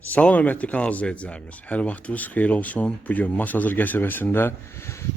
Salam hörmətli kanal izləyicilərimiz. Hər vaxtınız xeyir olsun. Bu gün Masazır qəsəbəsində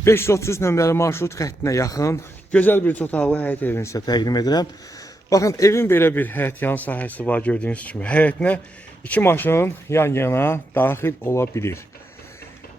530 nömrəli marşrut xəttinə yaxın gözəl bir otaqlı həyət evini sizə təqdim edirəm. Baxın, evin belə bir həyətyan sahəsi var gördüyünüz kimi. Həyətinə iki maşın yan-yana daxil ola bilir.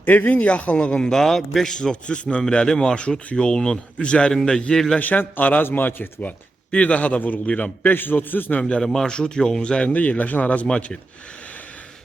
Evin yaxınlığında 530 nömrəli marşrut yolunun üzərində yerləşən Araz market var. Bir daha da vurğulayıram. 530 nömrəli marşrut yolunun üzərində yerləşən Araz market.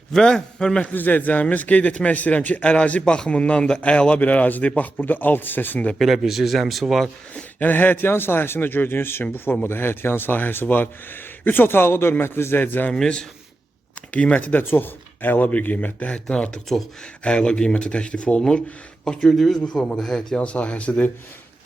Və hörmətli izləyicilərimiz qeyd etmək istəyirəm ki, ərazi baxımından da əla bir ərazidir. Bax burada alt hissəsində belə bir zirzəmisi var. Yəni həyətyan sahəsində gördüyünüz kimi bu formada həyətyan sahəsi var. 3 otaqlı da hörmətli izləyicilərimiz qiyməti də çox əla bir qiymətdir. Həddən artıq çox əla qiymətə təklif olunur. Bax gördüyünüz bu formada həyətyan sahəsidir.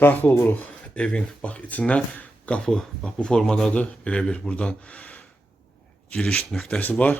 Daxil oluruq evin bax içinə qapı bax bu formadadır. Belə bir buradan giriş nöqtəsi var.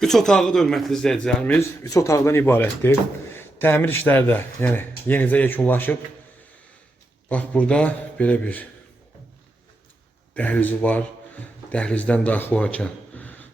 Üç otaqlı da hörmətli izləyicilərimiz, üç otaqdan ibarətdir. Təmir işləri də, yəni yenicə yekunlaşıb. Bax burada belə bir dəhlizi var. Dəhlizdən daxil olarkən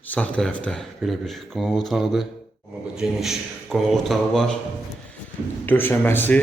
sağ tərəfdə belə bir qonaq otağıdır. Burada geniş qonaq otağı var. Döşəməsi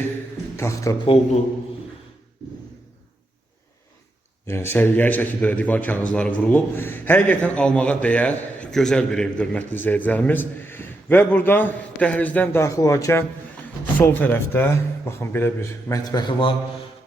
taxta poldur. Yəni səliqəli şəkildə də divar kağızları vurulub. Həqiqətən almağa dəyər, gözəl bir evdir hörmətli izləyicilərimiz. Və burada dəhlizdən daxil olarkən sol tərəfdə baxın belə bir mətbəxi var.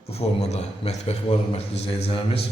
Bu formada mətbəxi var hörmətli izləyicilərimiz.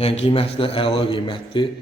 Yəni qiyməti də əla qiymətdir.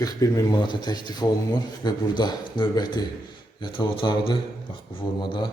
41 min manata təklif olunur və burada növbəti yataq otağıdır. Bax bu formada.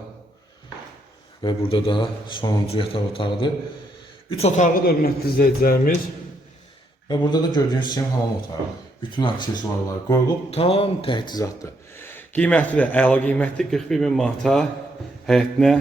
Və burada da sonuncu yataq otağıdır. 3 otaqlı da hörmətli izləyicilərimiz. Və burada da gördüyünüz kimi hamam otağı. Bütün aksesuarlar qoyulub tam təchizatdır. Qiyməti də əla qiymətli 41 min manata həyətinə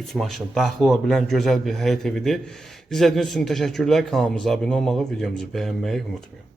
3 maşın daxil ola bilən gözəl bir həyət evidir. İzlədiyiniz üçün təşəkkürlər. Kanalımıza abunə olmağı, videomuzu bəyənməyi unutmayın.